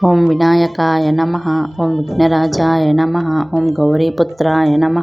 ఓం వినాయకాయ నమ ఓం విఘ్నరాజాయ నమ ఓం గౌరీపుత్రాయ నమ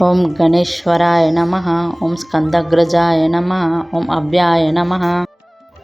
ఓం గణేశ్వరాయ నమ ఓం స్కందగ్రజాయ నమ ఓం అవ్యాయ నమ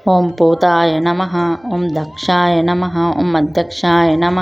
ఓం పూతాయ నమ ఓం దక్షాయ నమ ఓం అధ్యక్షాయ నమ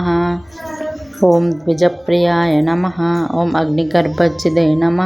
ఓం ద్విజప్రియాయ నమ ఓం అగ్నిగర్భజిదే నమ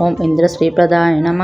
ఓం ఇంద్రశ్రీప్రదాయ నమ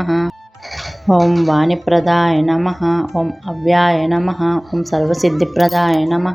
ఓం వాణిప్రదాయ నమ ఓం అవ్యాయ నమ ఓం సర్వసిద్ధిప్రదాయ నమ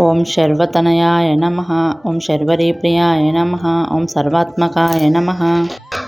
ఓం శర్వతనయాయ నమ ఓం శర్వరీప్రియాయ నమ ఓం సర్వాత్మకాయ నమ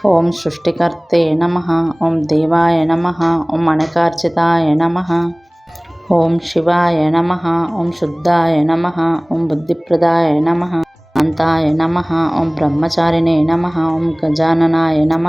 ఓం సృష్టికర్తే నమ ఓం దేవాయ నమ ఓం అణకార్చితాయ నమ ఓం శివాయ నమ ఓం శుద్ధాయ నమ ఓం బుద్ధిప్రదాయ నమ అంతాయ నమ ఓం బ్రహ్మచారిణే నమ ఓం గజాననాయ నమ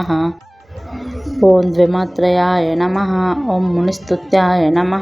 ఓం ద్విమాత్రయాయ నమ ఓం మునిస్తుత్యాయ నమ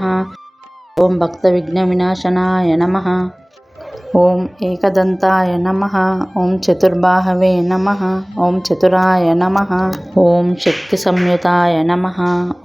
ఓం భక్త విఘ్న వినాశనాయ నమ ఓం ఏకదంతాయ నమ ఓం చతుర్బాహవే నమ ఓం చతురాయ నమ ఓం శక్తి సంయుతాయ నమ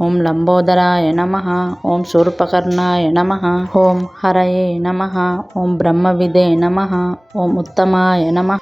ఓం లంబోదరాయ నమ ఓం శూర్పకర్ణాయ నమ ఓం హరయే నమ ఓం బ్రహ్మవిదే నమ ఓం ఉత్తమాయ నమ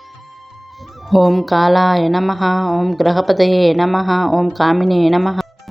ఓం కాళాయ నమ ఓం గ్రహపతయే నమ ఓం కామినే నమ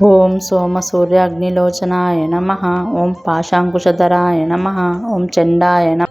ఓం సోమ సూర్యాగ్నిలోచనాయ నమ ఓం పాశాంకుశధరాయ నమ ఓం చండాయ నమ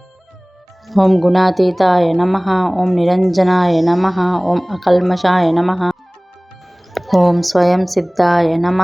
ఓం గుణాతీతాయ నమ ఓం నిరంజనాయ నమ ఓం అకల్మషాయ నమ ఓం స్వయం సిద్ధాయ నమ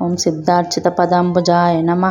ఓం సిద్ధార్చిత పదాంబుజాయ నమ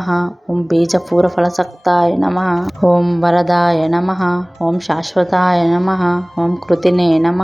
ఓం బీజపూరఫలసక్తాయ నమ ఓం వరదాయ నమ ఓం శాశ్వతాయ నమ ఓం కృతినే నమ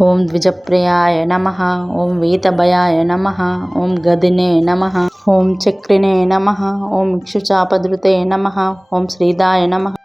ఓం ద్విజప్రియాయ నమ ఓం వీతభయాయ నమ ఓం గదినే నమ ఓం చక్రినే నమ ఓం ఇక్షుచాపదృతే నమ ఓం శ్రీదాయ నమ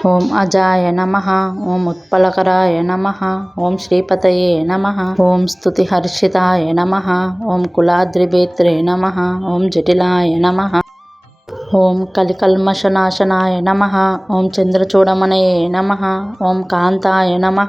ఓం అజాయ నమ ఓం ఉత్పలకరాయ నమ ఓం శ్రీపతయే నమ ఓం స్తుతిహర్షితాయ నమ ఓం కులాద్రివేత్రే నమ ఓం జటిలాయ నమ ఓం కలికల్మషనాశనాయ నమ ఓం చంద్రచూడమనయే నమ ఓం కాంతాయ నమ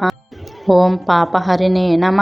ఓం పాపహరిణే నమ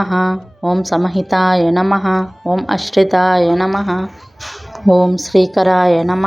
ఓం సమహితాయ నమ ఓం అశ్రితాయ నమ ఓం శ్రీకరాయ నమ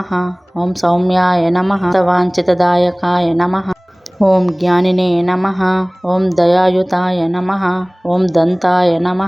ఓం సౌమ్యాయ నమ వాంఛితదాయకాయ నమ ఓం జ్ఞానినే నమ ఓం దయాయుతాయ నమ ఓం దంతాయ నమ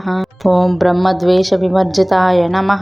ఓం బ్రహ్మద్వేష వివర్జితాయ నమ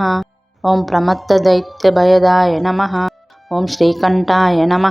ఓం ప్రమత్తదైత్యభయదాయ నమ ఓం శ్రీకంఠాయ నమ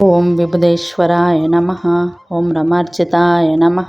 ఓం విభుదేశ్వరాయ నమ ఓం రమార్చితాయ నమ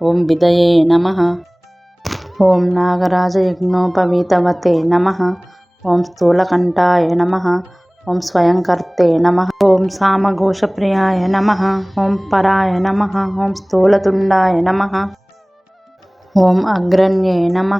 ఓం విదయే నమ ఓం నాగరాజయజ్ఞోపవీతవతే నమ ఓం స్థూలకంఠాయ నమ ఓం స్వయంకర్తే నమ ఓం సామఘోషప్రియాయ నమ ఓం పరాయ నమ ఓం స్థూలతుండాయ నమ ఓం అగ్రణ్యే నమ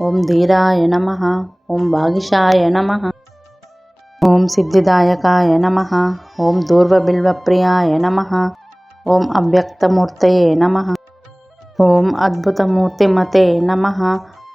ఓం ధీరాయ నమ ఓం వాగిషాయ నమ ఓం సిద్ధిదాయకాయ నమ ఓం దూర్వబిల్వప్రియాయ నమ ఓం అవ్యక్తమూర్తయే నమ ఓం అద్భుతమూర్తిమతే నమ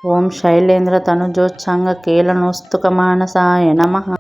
ఓం శైలేంద్ర తనుజోత్సంగ శైలేంద్రతనుజోచ్ఛంగకేలనోస్తుకమానసాయ నమ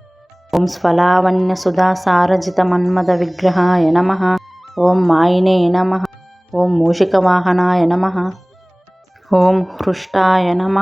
ఓం స్ఫలావన్య సుధా సారజిత మన్మద విగ్రహాయ నమ. ఓం మాయినే నమ. ఓం మూషికవాహనాయ నమ. ఓం హృష్టాయ నమ.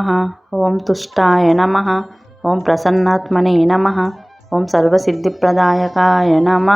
ఓం తుష్టాయ నమ. ఓం ప్రసన్నాత్మనే నమ. ఓం సర్వసిద్ధిప్రదాయకాయ నమ.